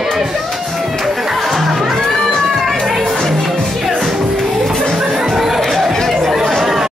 Yes.